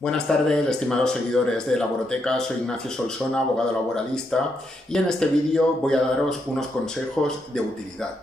Buenas tardes, estimados seguidores de Laboroteca, soy Ignacio Solsona, abogado laboralista, y en este vídeo voy a daros unos consejos de utilidad.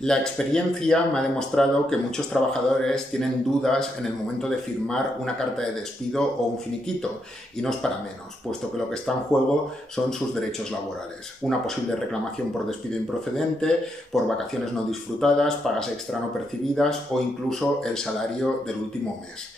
La experiencia me ha demostrado que muchos trabajadores tienen dudas en el momento de firmar una carta de despido o un finiquito, y no es para menos, puesto que lo que está en juego son sus derechos laborales. Una posible reclamación por despido improcedente, por vacaciones no disfrutadas, pagas extra no percibidas o incluso el salario del último mes.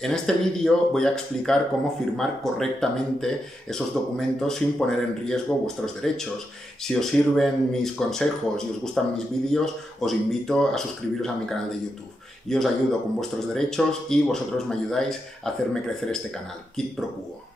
En este vídeo voy a explicar cómo firmar correctamente esos documentos sin poner en riesgo vuestros derechos. Si os sirven mis consejos y os gustan mis vídeos, os invito a suscribiros a mi canal de YouTube. Yo os ayudo con vuestros derechos y vosotros me ayudáis a hacerme crecer este canal. Kit Pro.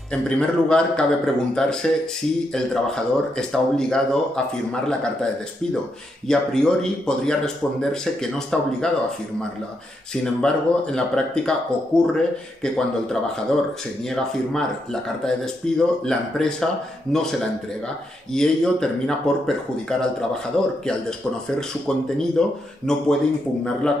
Primer lugar, cabe preguntarse si el trabajador está obligado a firmar la carta de despido y a priori podría responderse que no está obligado a firmarla. Sin embargo, en la práctica ocurre que cuando el trabajador se niega a firmar la carta de despido, la empresa no se la entrega y ello termina por perjudicar al trabajador, que al desconocer su contenido no puede impugnarla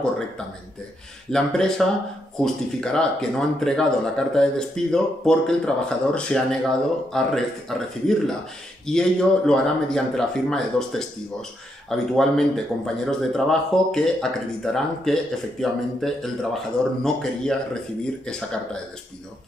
correctamente. La empresa justificará que no ha entregado la carta de despido porque el trabajador se ha negado a, recibirla y ello lo hará mediante la firma de dos testigos, habitualmente compañeros de trabajo que acreditarán que efectivamente el trabajador no quería recibir esa carta de despido.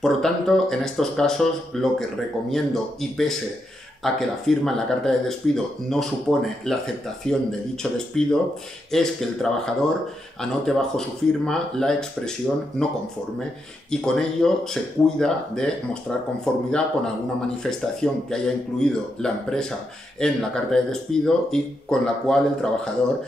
Por lo tanto, en estos casos lo que recomiendo y pese a que la firma en la carta de despido no supone la aceptación de dicho despido, es que el trabajador anote bajo su firma la expresión no conforme y con ello se cuida de mostrar conformidad con alguna manifestación que haya incluido la empresa en la carta de despido y con la cual el trabajador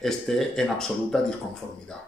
esté en absoluta disconformidad.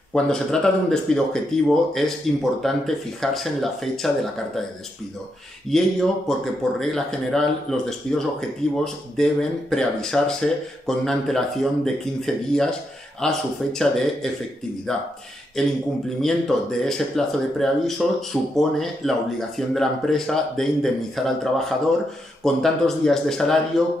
Cuando se trata de un despido objetivo es importante fijarse en la fecha de la carta de despido y ello porque por regla general los despidos objetivos deben preavisarse con una antelación de 15 días a su fecha de efectividad. El incumplimiento de ese plazo de preaviso supone la obligación de la empresa de indemnizar al trabajador con tantos días de salario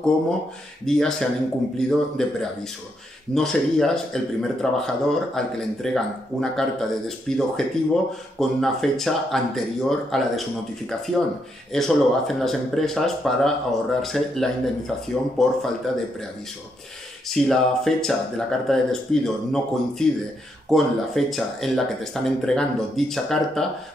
como días se han incumplido de preaviso. No serías el primer trabajador al que le entregan una carta de despido objetivo con una fecha anterior a la de su notificación. Eso lo hacen las empresas para ahorrarse la indemnización por falta de preaviso. Si la fecha de la carta de despido no coincide con la fecha en la que te están entregando dicha carta,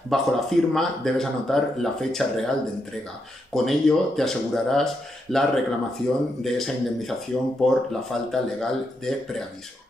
bajo la firma debes anotar la fecha real de entrega. Con ello te asegurarás la reclamación de esa indemnización por la falta legal de preaviso.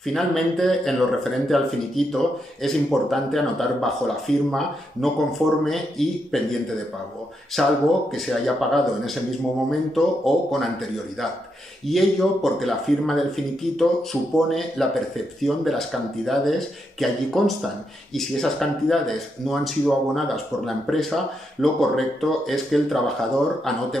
Finalmente, en lo referente al finiquito, es importante anotar bajo la firma no conforme y pendiente de pago, salvo que se haya pagado en ese mismo momento o con anterioridad. Y ello porque la firma del finiquito supone la percepción de las cantidades que allí constan, y si esas cantidades no han sido abonadas por la empresa, lo correcto es que el trabajador anote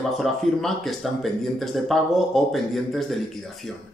bajo la firma que están pendientes de pago o pendientes de liquidación.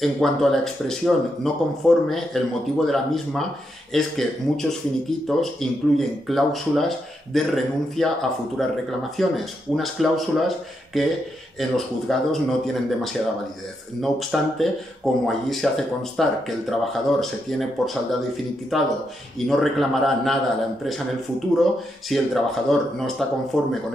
En cuanto a la expresión no conforme, el motivo de la misma es que muchos finiquitos incluyen cláusulas de renuncia a futuras reclamaciones, unas cláusulas que en los juzgados no tienen demasiada validez. No obstante, como allí se hace constar que el trabajador se tiene por saldado y finiquitado y no reclamará nada a la empresa en el futuro, si el trabajador no está conforme con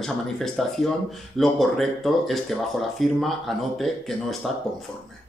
esa manifestación, lo correcto es que bajo la firma anote que no está conforme.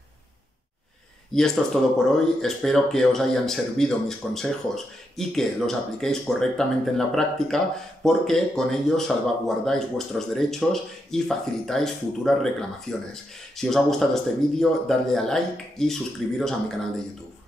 Y esto es todo por hoy, espero que os hayan servido mis consejos y que los apliquéis correctamente en la práctica porque con ellos salvaguardáis vuestros derechos y facilitáis futuras reclamaciones. Si os ha gustado este vídeo, dadle a like y suscribiros a mi canal de YouTube.